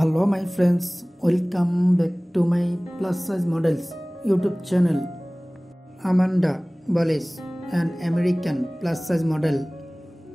Hello, my friends. Welcome back to my plus size models YouTube channel. Amanda Boles, an American plus size model,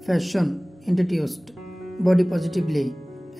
fashion enthusiast, body positively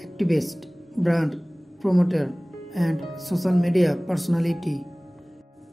activist, brand promoter, and social media personality,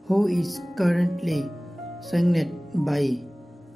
who is currently signed by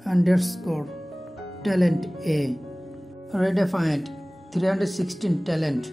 underscore talent A redefined 316 talent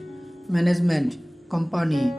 management company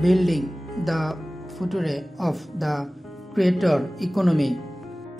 building the future of the creator economy.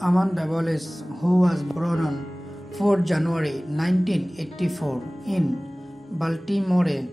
Amanda Boles, who was born on 4 January 1984 in Baltimore,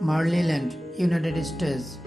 Maryland, United States.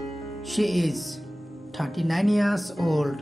She is 39 years old.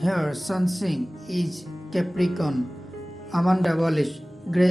Her sun sign is Capricorn. Amanda Boles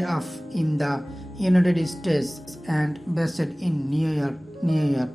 up in the United States and based in New York, New York.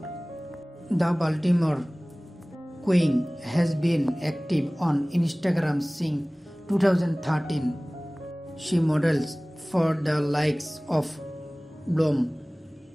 The Baltimore Queen has been active on Instagram since 2013. She models for the likes of Bloom,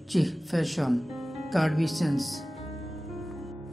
Chic Fashion, Carbitions,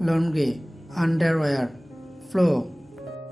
Laundry, Underwear, Flow,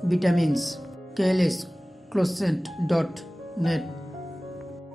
Vitamins, Kaylis, Closet.net,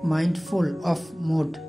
Mindful of Mood,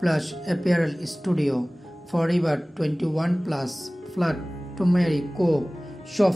Plush Apparel Studio, Forever 21 Plus, Flat Mary Co. Shop,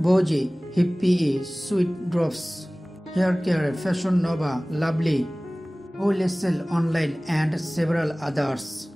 Boji, Hippie, Sweet Drops, Hair Care, Fashion Nova, Lovely, Wholesale Online, and several others.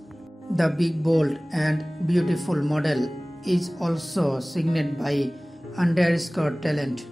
The big, bold, and beautiful model is also signed by underscore talent.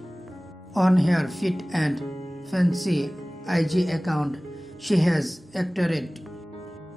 On her fit and fancy IG account, she has attracted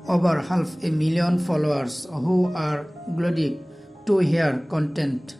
over half a million followers who are glued to her content.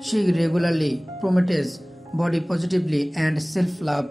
She regularly promotes body positively and self-love.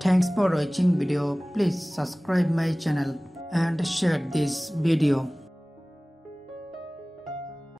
Thanks for watching video. Please subscribe my channel and share this video.